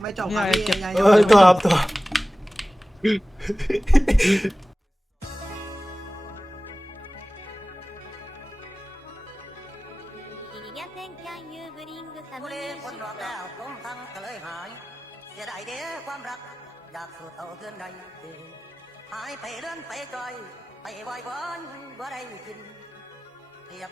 ไม่จบไรับยตัวตัว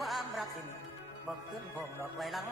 ความรักสิจบบอกขึ้นผมดอกไว้หลัง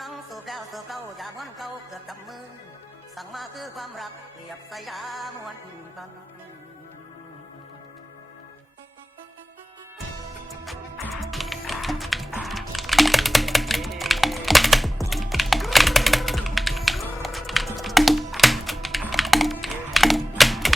นั่งสูบแล้วสูบเก่าอย่ากวันเก่าเกิดกับมือ สั่งมาคือความรักเปรียบสยามวนกัน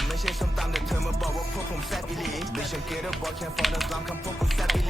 ไม่ใช่ส้มตำแต่เธอมาบอกว่าพวกผมแซ่บอีหลีดิฉันเกตบอกแค่ฟอนต์สลามคำพวกกูแซ่บอีหลี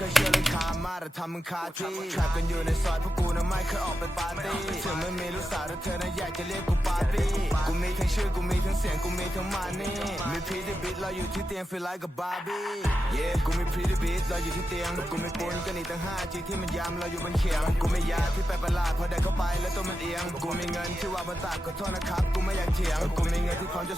เคยเชื่อเลยคามาแต่ทำมึงคาที่แทรปกันอยู่ในซอยพวกกูน่ะไม่เคยออกไปปาร์ตี้ถึงไม่มีลูกสาวแต่เธอน่ะอยากจะเรียกกูปาร์ตี้กูมีทั้งชื่อกูมีทั้งเสียงกูมีทั้งมานี่มีพีที่บิ อยู่ที่เตียง feel like a Barbie yeah กูมีพรีที่บิดเราอยู่ที่เตียง กูไม่ปนกันอีกตั้งห้าจีที่มันยำเราอยู่บนเขียง กูไม่ยาที่ไปประหลาดพอได้เข้าไปแล้วตัวมันเอียง กูมีเงินที่ว่าบนตากขอโทษนะครับ กูไม่อยากเถียง กูมีเงินที่พร้อมจะ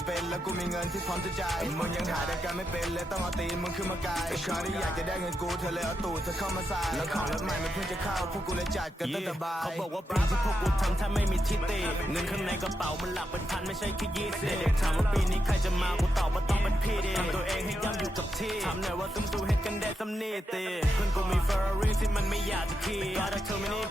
spend แล้วกูมีเงินที่พร้อมจะจ่าย มึงยังหาได้กันไม่เป็นเลยต้องเอาตีนมึงขึ้นมากายไอ้ชาที่อยากจะได้เงินกูเธอเลยเอาตูดเธอเข้ามาใส่แล้วของรถใหม่มันเพิ่งจะเข้าพวกกูเลยจัดกันตั้งแต่บ่ายเขาบอกว่าปีที่พวกกูทำถ้าไม่มีทิฏฐิเงินข้างในกระเป๋ามันหลักเป็นพันไม่ใช่แค่ยี่สิบถามว่าปีนี้ใครจะมากูตอบว่าต้องเป็นพี่ดิทำตัวเองให้ย่ำอยู่กับที่ทำหน่อยว่าซึมซูเฮ็ดกันได้สำนีตีเพื่อนกูมีเฟอร์รารี่ที่มันไม่อยากจะขี่ก็ได้เธอไม่นี่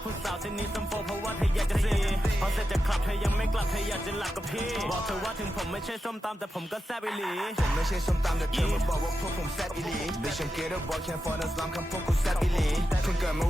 ผู้สาวเส้นนี้ซัมโฟเพราะว่าเธออยากจะซีพอเสร็จจากคลับเธอยังไม่กลับเธออยากจะหลับกับพี่บอกเธอว่าถึงผมไม่ใช่ส้มตำแต่ผมก็แซ่บอีหลีผมไม่ใช่ส้มตำแต่เธอมาบอกว่าพวกผมแซ่บอีหลีดิฉันเกตบอกแค่ฟอนต์สลามคำพวกกูแซ่บอีหลีเพิ่งเกิดมา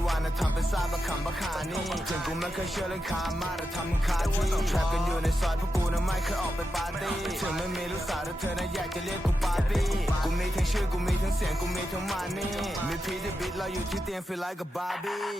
บะคำบะคานี่ถึงกูไม่เคยเชื่อเรื่องคามาแต่ทำมึงคาที่แทรปกันอยู่ในซอยพวกกูน่ะไม่เคยออกไปปาร์ตี้ถึงไม่มีลูกสาวแต่เธอน่ะอยากจะเรียกกูปาร์ตี้กูมีทั้งชื่อกูมีทั้งเสียงกูมีทั้งมานี่มีพีที่บิดเราอยู่ที่เตียง feel like a Barbie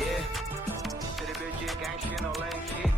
yeah City bitch, yeah, gang shit, no lane.